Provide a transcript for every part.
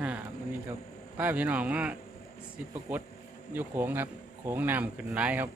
อ่าวันนี้ครับป้าพี่น้องมาสิปรากฏอยู่โขงครับ โขงน้ำขึ้นร้ายครับ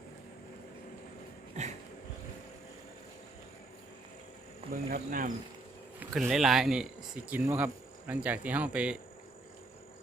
เบิ้งครับน้ำขึ้นหลายๆนี่สิกินวะครับ หลังจากที่เฮาไป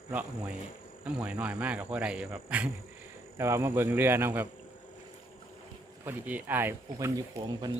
เลาะหวยน้ำหวยหน่อยมากกับพ่อใดอยู่ครับ แต่ว่ามาเบิ้งเรือนํครับ พอดีอ้ายผู้เพิ่นอยู่โขงเพิ่น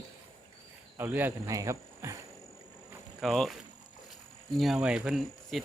เอาเรือขึ้นให้ครับ เขาเหงื่อไว้เพิ่นสิด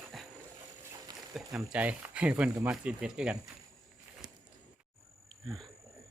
นำใจเพื่อนกับมักสีเพชรด้วยกัน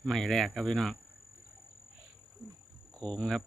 ใหม่แรกครับพี่น้องโขงครับ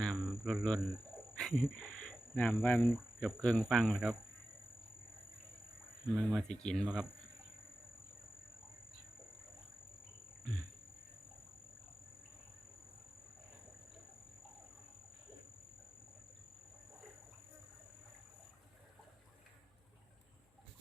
น้ำล้นๆน้ำว่ามันเกือบเครื่องฟังเลยครับมึงมาสิกินบ่ครับอืม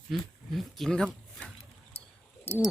อืมอืม กินครับ อู้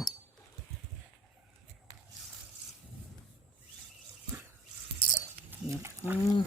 อืม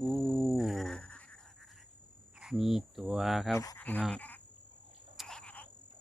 อู้มีตัวครับหน้อง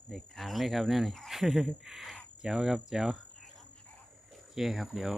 เด็กขางเลยครับเนี่ยนี่แจ๋วครับแจ๋วโอเคครับเดี๋ยว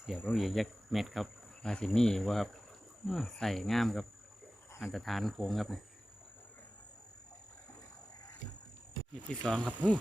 เสียบลงอีกยักเม็ดครับมาสิมีว่าครับใส่งามครับอันตรฐานโค้งครับเนี่ย เม็ดที่สองครับอู้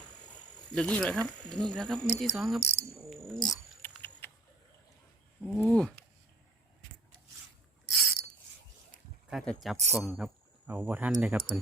ดึงนี่เลยครับดึงนี่แล้วครับเม็ดที่สองครับโอ้โอ้ถ้าจะจับกล่องครับ เอาบ่ท่านเลยครับคน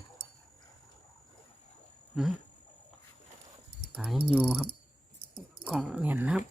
อืมตายังอยู่ครับ กล่องเนียนนะครับ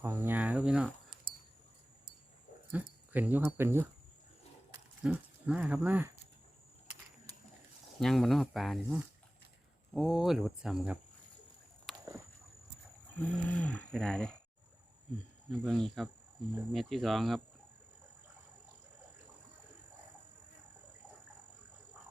กล่องยาครับพี่น้องอื้อขึ้นอยู่ครับขึ้นอยู่มาครับมายังบนนอปลาเนี่ยเนาะ โอ้ยหลุดซ้ำครับอืมก็ได้เด้อืมน้ำเบื้องนี้ครับ เม็ดที่สองครับ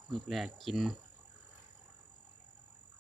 เม็ดแรกกิน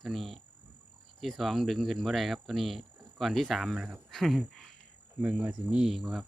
ตัวนี้ ที่สองดึงขึ้นบ่ได้ครับ ตัวนี้ก่อนที่สามนะครับมึงว่าสิมีอีกครับ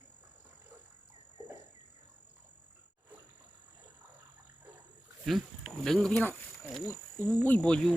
ดึงกับพี่น้องโอ้ยอุ้ยโบอยู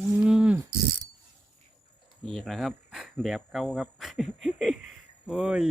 อืมนี่แหละครับ แบบเก่าครับ โอ้ย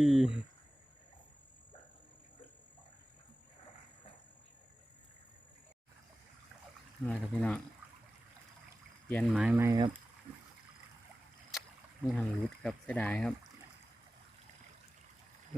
มาครับพี่น้องเปลี่ยนไม้ไหมครับนี่หันรุดครับเสียดายครับ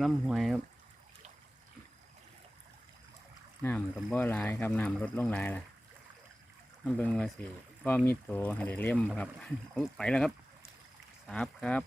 ล้ำหวยครับน้ำกับบ่อลายครับน้ำลดลงลายละน้ำเบิ่งว่าสิ ก็มีโตให้ได้เลี่ยมครับอุ๊ยไปแล้วครับสาบครับ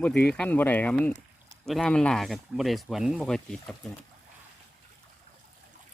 บ่ถือขั้นบ่ได้ครับมัน เวลามันหลากับบ่ได้สวนบ่ค่อยติดครับพี่น้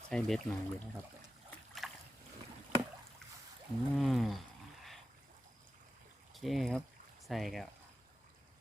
ใช้เบ็ดมาอยู่นะครับอืมโอเคครับ ใส่กับ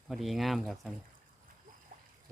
พอดีงามครับสันโต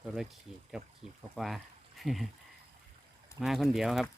ตัวละขีดกับขีดกว่ามาคนเดียวครับ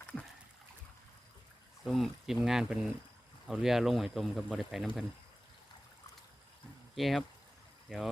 ซุ่มทีมงานเป็นเอาเรือลงหอยตมกับบริไปน้ำกันโอเคครับ เดี๋ยว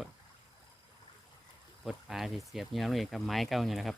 ปลดปลาสิเสียบเงี้ยลงอีกกับไม้เก้าเนี่ยนะครับ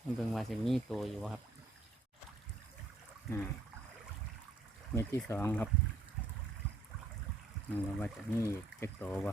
ต้องเบิ่งว่าสิมีตัวอยู่ครับอ่าเม็ดที่สองครับอืมว่าจะมีเจ็กโตบ่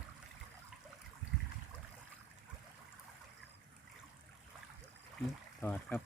ถอดครับ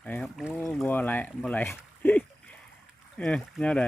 ไปครับโอ้บัวไหลบัวไหล เออแนวใด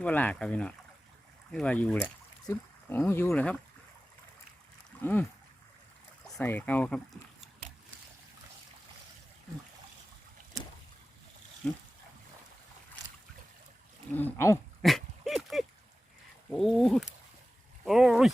บัวลากครับพี่น้องนี่ว่าอยู่แหละซึบโอ้อยู่เลยครับ อืมใส่เข้าครับอืมอืมเอาโอ้ยโอ้ย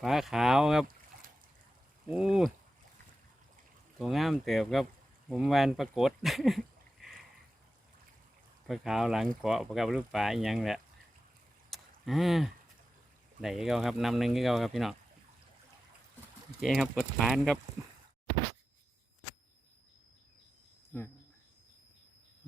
ปลาขาวครับโอ้ยตัวงามเติบครับ ผมแวนปรากฏ ปลาขาวหลังเกาะประกับรูปปลาอีหยังแหละอ่าได้ก็ครับนำหนึ่งก็ครับพี่น้องโอเคครับกดผ่านครับ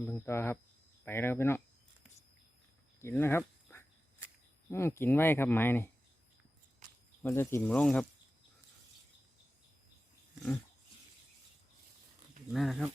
เบิ่งต่อครับ ไปแล้วพี่น้องกินนะครับกินไว้ครับไม้นี่มันจะถิ่มลงครับอืมน่าครับ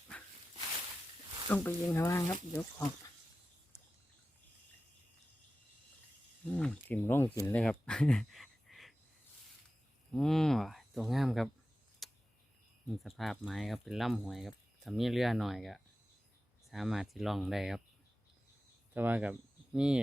ต้องไปยิงข้างล่างครับ เดี๋ยกออ กอืมถิ่มลงกินเลยครับอืมตัวงามครับสภาพไม้ครับเป็นล่ำหวยครับถ้ามีเรือหน่อยก็สามารถที่ล่องได้ครับ แต่ว่ากับนี่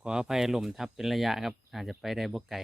ขออภัยลมทับเป็นระยะครับ อาจจะไปได้บ่ไกล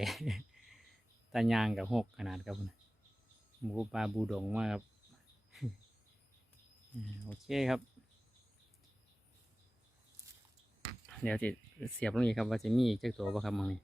ตายางกับหกขนาดครับหมูปลาบูดงมากครับ โอเคครับ เดี๋ยวจะเสียบลงอีกครับว่าจะมีอีกจักตัวป่ครับมึงนี่